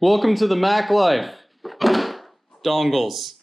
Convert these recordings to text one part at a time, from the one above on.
Welcome to the Mac Life. Dongles.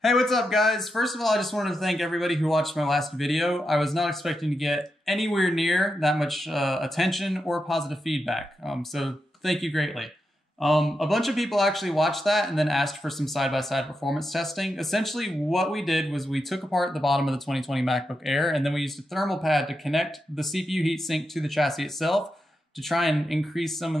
Hey, what's up guys? First of all, I just wanted to thank everybody who watched my last video. I was not expecting to get anywhere near that much uh, attention or positive feedback. Um, so thank you greatly. Um, a bunch of people actually watched that and then asked for some side-by-side performance testing. Essentially, what we did was we took apart the bottom of the 2020 MacBook Air and then we used a thermal pad to connect the CPU heatsink to the chassis itself to try and increase some of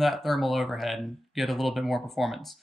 that thermal overhead and get a little bit more performance.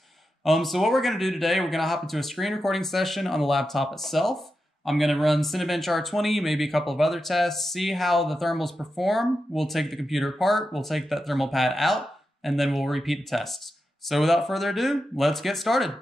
Um, so what we're going to do today, we're going to hop into a screen recording session on the laptop itself. I'm going to run Cinebench R20, maybe a couple of other tests, see how the thermals perform. We'll take the computer apart, we'll take that thermal pad out, and then we'll repeat the tests. So without further ado, let's get started.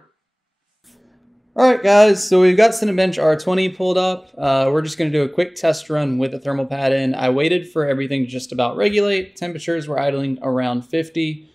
All right, guys, so we've got Cinebench R20 pulled up. Uh, we're just going to do a quick test run with the thermal pad in. I waited for everything to just about regulate. Temperatures were idling around 50.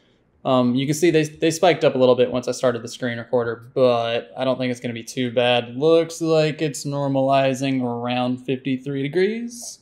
Um, you can see they, they spiked up a little bit once I started the screen recorder, but I don't think it's going to be too bad. Looks like it's normalizing around 53 degrees.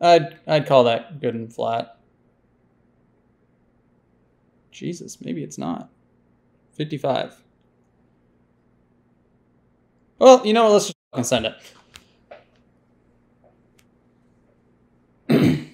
I'd, I'd call that good and flat. Jesus, maybe it's not. 55. Well, you know what? Let's just fucking send it.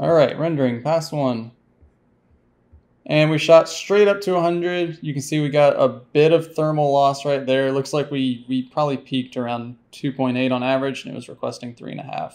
All right, rendering, pass one. And we shot straight up to 100. You can see we got a bit of thermal loss right there. It looks like we, we probably peaked around 2.8 on average, and it was requesting 3.5.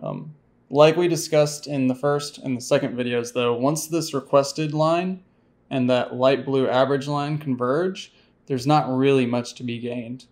Um, like we discussed in the first and the second videos, though, once this requested line and that light blue average line converge, there's not really much to be gained.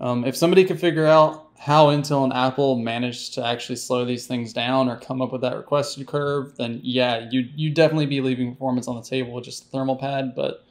Um, if somebody could figure out how Intel and Apple managed to actually slow these things down or come up with that requested curve, then yeah, you you definitely be leaving performance on the table with just the thermal pad. But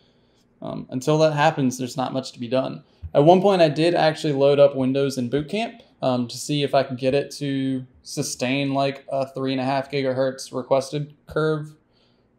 um, until that happens, there's not much to be done. At one point, I did actually load up Windows in Boot Camp um, to see if I could get it to sustain like a three and a half gigahertz requested curve,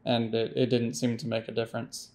and it, it didn't seem to make a difference.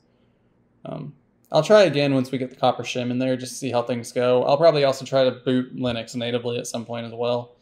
Um, I'll try again once we get the copper shim in there just to see how things go. I'll probably also try to boot Linux natively at some point as well.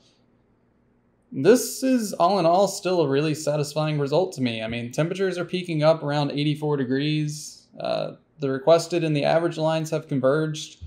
This is all in all still a really satisfying result to me. I mean, temperatures are peaking up around 84 degrees. Uh, the requested and the average lines have converged.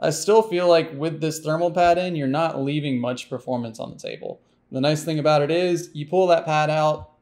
I still feel like with this thermal pad in, you're not leaving much performance on the table. The nice thing about it is you pull that pad out,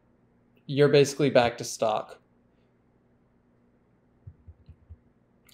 you're basically back to stock.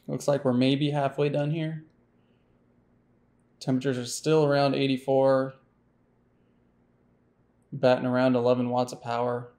Looks like we're maybe halfway done here. Temperatures are still around 84. Batting around 11 watts of power.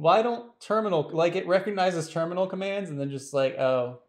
Why don't terminal like it recognizes terminal commands and then just like oh.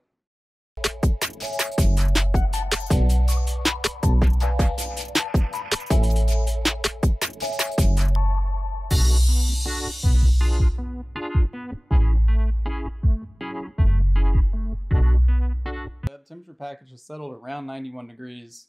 That temperature package is settled around 91 degrees.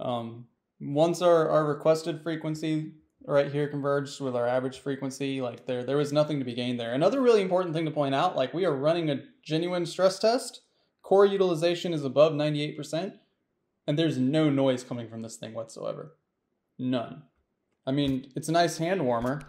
Um, once our, our requested frequency right here converged with our average frequency. Like there, there was nothing to be gained there. Another really important thing to point out, like we are running a genuine stress test. Core utilization is above 98%, and there's no noise coming from this thing whatsoever. None. I mean, it's a nice hand warmer.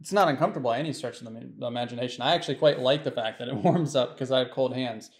It's not uncomfortable by any stretch of the imagination. I actually quite like the fact that it warms up because I have cold hands.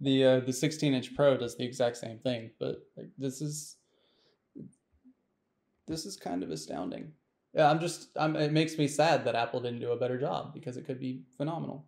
The uh, the 16 inch Pro does the exact same thing, but like, this is this is kind of astounding. Yeah, I'm just, I'm, it makes me sad that Apple didn't do a better job because it could be phenomenal.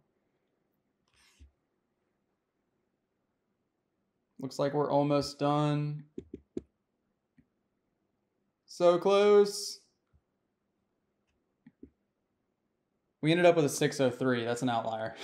Looks like we're almost done. So close. We ended up with a 603. That's an outlier.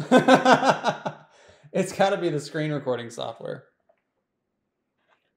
it's got to be the screen recording software.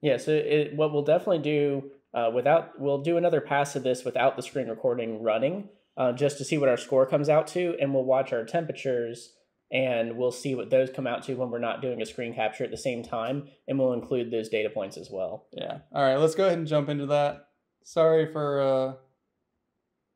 Yeah, so it, what we'll definitely do uh, without we'll do another pass of this without the screen recording running, uh, just to see what our score comes out to, and we'll watch our temperatures and we'll see what those come out to when we're not doing a screen capture at the same time, and we'll include those data points as well. Yeah. All right, let's go ahead and jump into that. Sorry for uh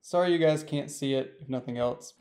sorry you guys can't see it if nothing else.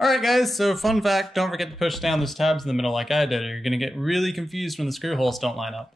All right, guys, so fun fact, don't forget to push down those tabs in the middle like I did, or you're gonna get really confused when the screw holes don't line up.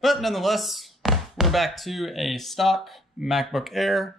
But nonetheless, we're back to a stock MacBook Air.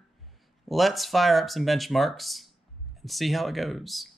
Let's fire up some benchmarks and see how it goes.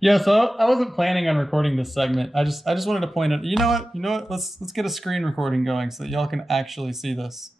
Yeah, so I wasn't planning on recording this segment. I just I just wanted to point out. You know what? You know what? Let's let's get a screen recording going so that y'all can actually see this.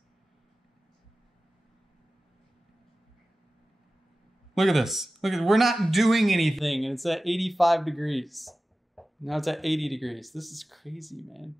Look at this. Look at we're not doing anything, and it's at 85 degrees. Now it's at 80 degrees. This is crazy, man.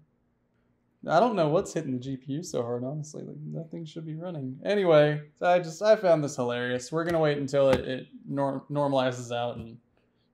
I don't know what's hitting the GPU so hard, honestly. Like nothing should be running. Anyway, I just I found this hilarious. We're gonna wait until it, it nor- normalizes out and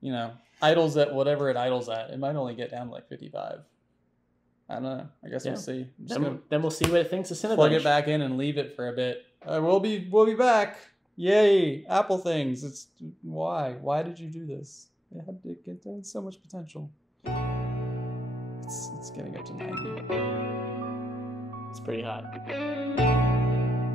you know, idles at whatever it idles at. It might only get down to like 55. I don't know. I guess Yeah. we'll see. Then, then we'll see what it thinks of Cinebench. plug it back in and leave it for a bit. Uh, we'll be we'll be back. Yay! Apple things. It's why why did you do this? It had to get it had so much potential. It's it's getting up to 90. It's pretty hot.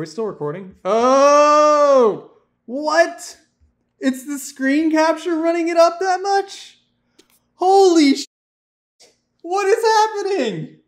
Are we still recording? Oh! What? It's the screen capture running it up that much? Holy sh! What is happening?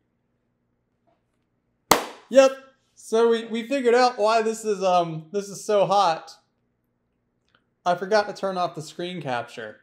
Yep. So we, we figured out why this is um this is so hot. I forgot to turn off the screen capture.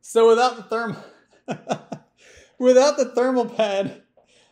So without the therm without the thermal pad,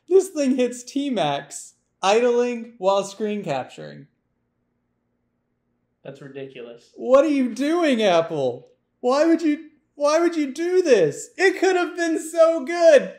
this thing hits T-max idling while screen capturing. That's ridiculous. What are you doing, Apple? Why would you why would you do this? It could have been so good.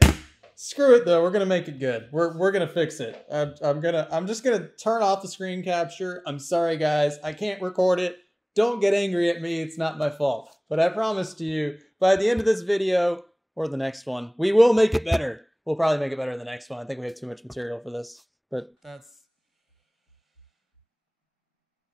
Screw it though. We're gonna make it good. We're we're gonna fix it. I'm, I'm gonna I'm just gonna turn off the screen capture. I'm sorry, guys. I can't record it. Don't get angry at me. It's not my fault. But I promise to you, by the end of this video or the next one, we will make it better. We'll probably make it better in the next one. I think we have too much material for this. But that's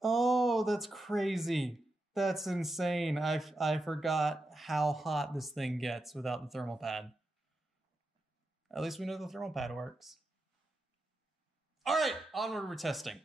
Oh, that's crazy. That's insane. I, I forgot how hot this thing gets without the thermal pad. At least we know the thermal pad works. All right, onward. We're testing.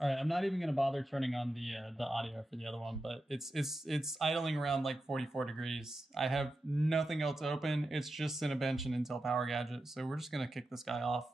All right, I'm not even gonna bother turning on the uh, the audio for the other one, but it's it's it's idling around like 44 degrees. I have nothing else open. It's just Cinebench and Intel Power Gadget, so we're just gonna kick this guy off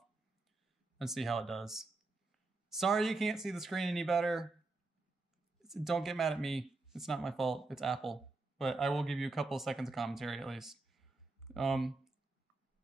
and see how it does. Sorry you can't see the screen any better. Don't get mad at me. It's not my fault. It's Apple. But I will give you a couple of seconds of commentary at least. Um,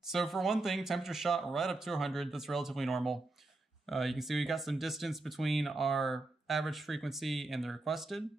so for one thing, temperature shot right up to 100. That's relatively normal. Uh, you can see we got some distance between our average frequency and the requested.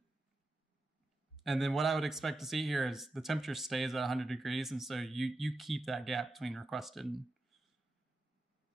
And then what I would expect to see here is the temperature stays at 100 degrees, and so you you keep that gap between requested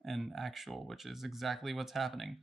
and, actual, which is exactly what's happening.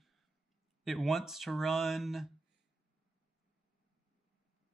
It wants to run.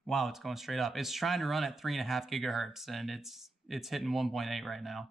Wow, it's going straight up. It's trying to run at three and a half gigahertz, and it's it's hitting 1.8 right now.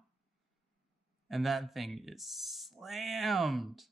And that thing is slammed.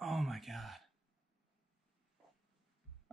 Oh my god.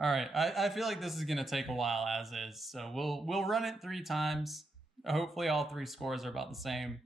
All right, I, I feel like this is gonna take a while as is, so we'll we'll run it three times. Hopefully, all three scores are about the same,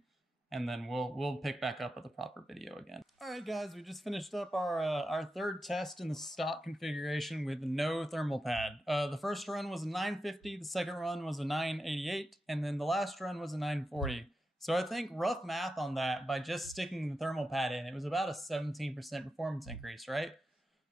and then we'll we'll pick back up with the proper video again. All right, guys, we just finished up our uh, our third test in the stock configuration with no thermal pad. Uh, the first run was a 950, the second run was a 988, and then the last run was a 940. So I think rough math on that by just sticking the thermal pad in, it was about a 17% performance increase, right?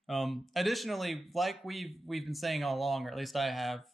Um, additionally, like we've we've been saying all along, or at least I have,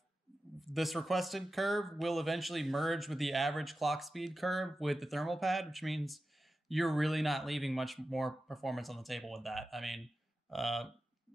this requested curve will eventually merge with the average clock speed curve with the thermal pad, which means you're really not leaving much more performance on the table with that. I mean, uh,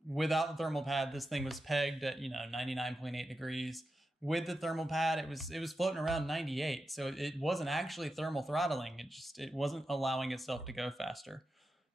without the thermal pad, this thing was pegged at you know 99.8 degrees. With the thermal pad, it was it was floating around 98, so it wasn't actually thermal throttling. It just it wasn't allowing itself to go faster.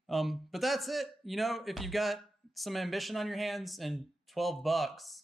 Um, but that's it. You know, if you've got some ambition on your hands and 12 bucks,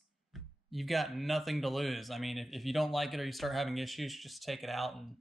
you've got nothing to lose. I mean, if, if you don't like it or you start having issues, just take it out and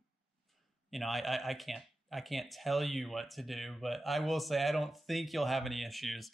you know, I, I, I can't I can't tell you what to do, but I will say I don't think you'll have any issues.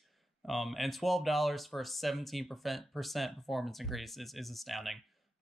Um, and twelve dollars for a seventeen percent performance increase is, is astounding.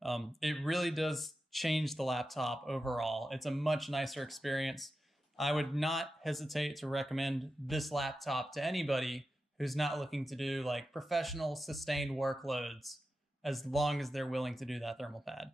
Um, it really does change the laptop overall. It's a much nicer experience. I would not hesitate to recommend this laptop to anybody who's not looking to do like professional sustained workloads as long as they're willing to do that thermal pad.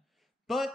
But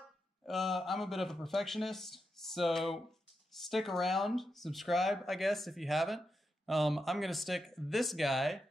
uh, I'm a bit of a perfectionist, so stick around, subscribe, I guess, if you haven't. Um, I'm to stick this guy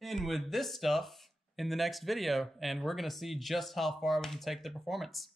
in with this stuff in the next video, and we're to see just how far we can take the performance.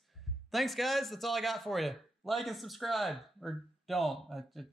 Thanks, guys. That's all I got for you. Like and subscribe, or don't.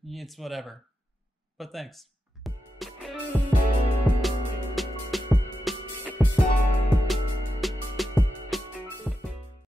It's whatever. But thanks.